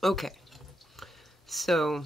Okay, so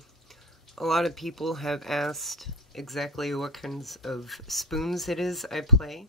a lot of people have asked exactly what kinds of spoons it is I play.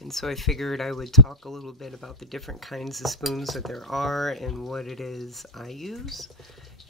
And so I figured I would talk a little bit about the different kinds of spoons that there are and what it is I use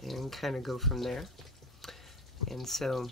and kind of go from there. And so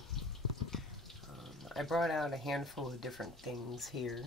um, I brought out a handful of different things here.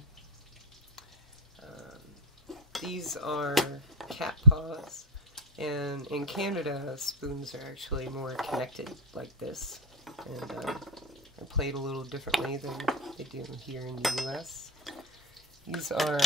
Um, these are cat paws and in Canada, spoons are actually more connected like this. And uh, are played a little differently than they do here in the U.S. These are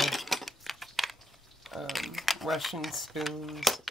um, Russian spoons.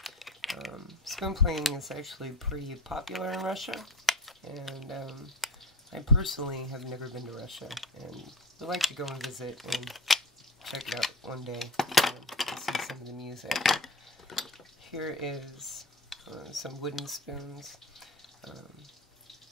Um, spoon playing is actually pretty popular in Russia. And um, I personally have never been to Russia. And would like to go and visit and check it out one day and see some of the music here is uh, some wooden spoons. Um,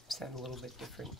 sound a little bit different.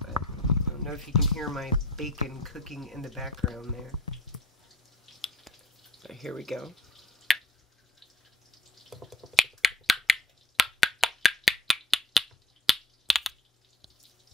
But I don't know if you can hear my bacon cooking in the background there. But here we go.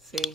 See?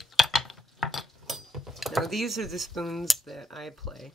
Now these are the spoons that I play.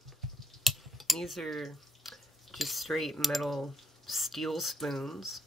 These are just straight metal steel spoons.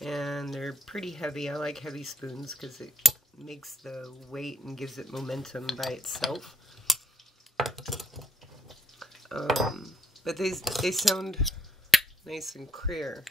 And they're pretty heavy. I like heavy spoons because it makes the weight and gives it momentum by itself. Um, but they, they sound nice and clear.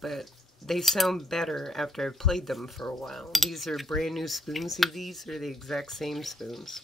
But they sound better after I've played them for a while. These are brand new spoons. See, these are the exact same spoons.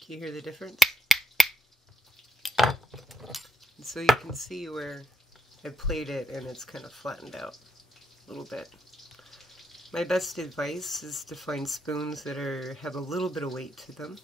Can you hear the difference? And so you can see where I played it and it's kind of flattened out a little bit. My best advice is to find spoons that are have a little bit of weight to them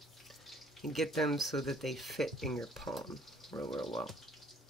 and get them so that they fit in your palm real, real well,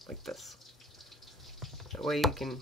like this. That way you can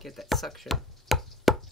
get that suction,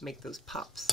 make those pops.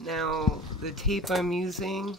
Now, the tape I'm using,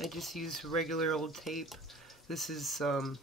I just use regular old tape. This is, um,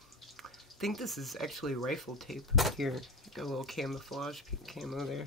I think this is actually rifle tape here. Got a little camouflage, camo there.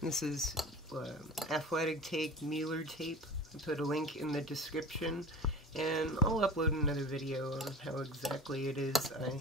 This is uh, athletic tape, Mueller tape. I put a link in the description. And I'll upload another video on how exactly it is I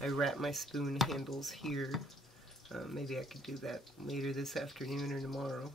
I wrap my spoon handles here. Uh, maybe I could do that later this afternoon or tomorrow.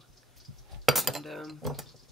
And um,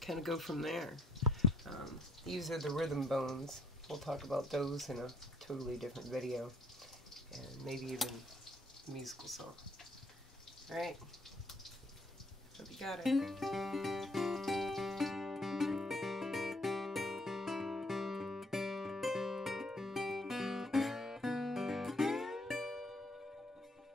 kind of go from there. Um, these are the rhythm bones. We'll talk about those in a totally different video. And maybe even musical song. Alright. Hope you got it.